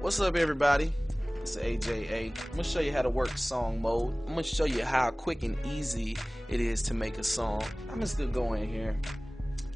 What's up everybody? It's AJA. I'm gonna show you how to work song mode. I'm gonna show you how quick and easy it is to make a song. I'm just gonna go in here.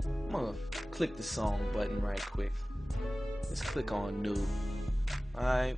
I'm gonna click the song button right quick. Let's click on new. Alright.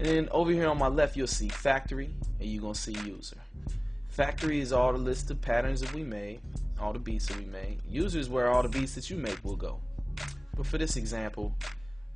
And then over here on my left you'll see factory and you're gonna see user. Factory is all the list of patterns that we made, all the beats that we made. User is where all the beats that you make will go. But for this example,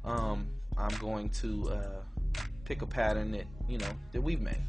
um, I'm going to uh, pick a pattern that you know that we've made.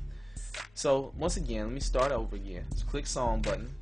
So once again, let me start over again. Just click song button,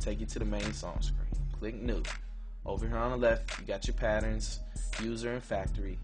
take you to the main song screen. Click new. Over here on the left, you got your patterns, user and factory.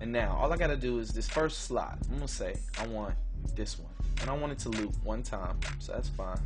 And now all I gotta do is this first slot. I'm gonna say I want this one, and I want it to loop one time, so that's fine.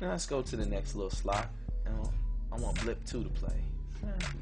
Now let's go to the next little slot, and I want blip two to play.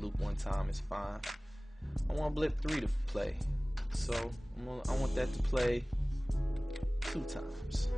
Loop one time is fine. I want blip 3 to play. So gonna, I want that to play two times.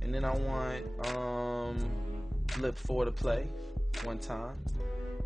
And then I want um, blip 4 to play one time.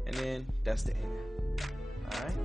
And then that's the end. Alright?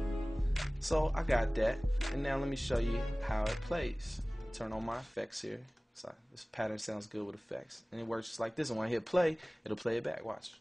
So I got that. And now let me show you how it plays. Turn on my effects here. So this pattern sounds good with effects. And it works just like this. And when I hit play, it'll play it back. Watch.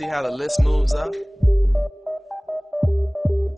See how the list moves up?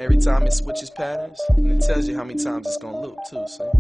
Every time it switches patterns, and it tells you how many times it's gonna loop too, see?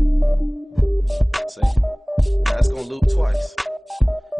See? Now it's gonna loop twice.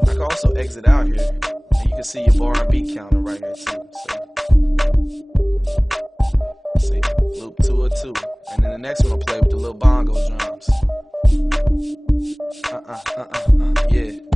I can also exit out here, and you can see your bar and beat counter right here too, see? See? Loop two or two. And then the next one I'll play with the little bongo drums. Uh-uh, uh-uh, uh, yeah.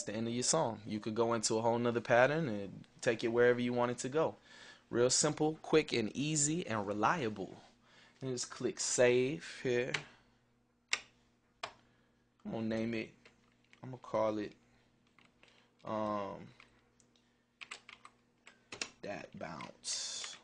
That's the end of your song. You could go into a whole nother pattern and take it wherever you want it to go. Real simple, quick and easy and reliable. And just click save here. I'm gonna name it. I'm gonna call it um that bounce.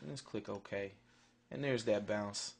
And just click OK. And there's that bounce.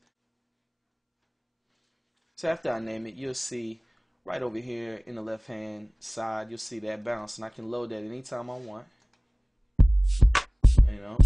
So after I name it, you'll see right over here in the left hand side, you'll see that bounce. And I can load that anytime I want. You know.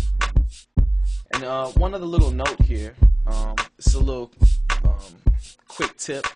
And uh, one other little note here. Um, it's a little um, quick tip.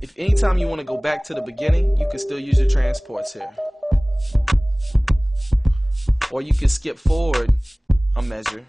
If anytime you want to go back to the beginning, you can still use your transports here. Or you can skip forward a measure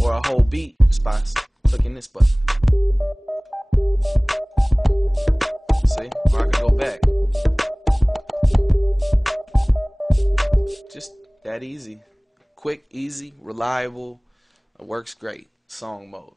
or a whole beat just by clicking this button. That easy. Quick, easy, reliable. Works great. Song mode.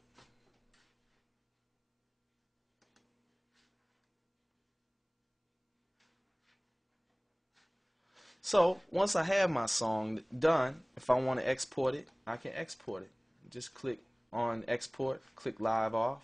So once I have my song done, if I want to export it, I can export it just click on export, click live off,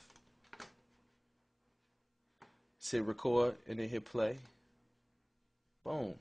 say record, and then hit play. Boom.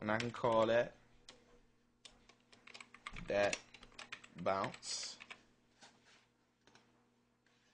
And I can call that that bounce.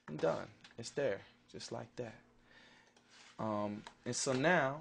And done. It's there, just like that. Um, and so now,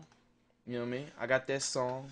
you know what I mean? I got that song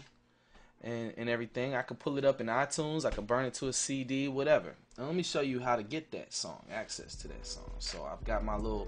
and, and everything. I could pull it up in iTunes. I could burn it to a CD, whatever. Now let me show you how to get that song, access to that song. So I've got my little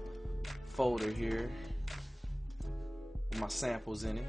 folder here with my samples in it.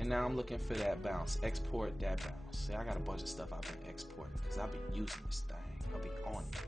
And now I'm looking for that bounce. Export that bounce. See, I got a bunch of stuff I've been exporting because I've been using this thing. I'll be on it.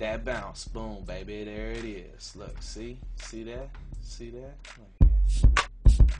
That bounce. Boom, baby. There it is. Look, see? See that? See that?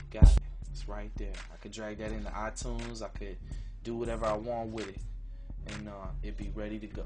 Got it. It's right there. I could drag that into iTunes. I could do whatever I want with it. And uh, it'd be ready to go.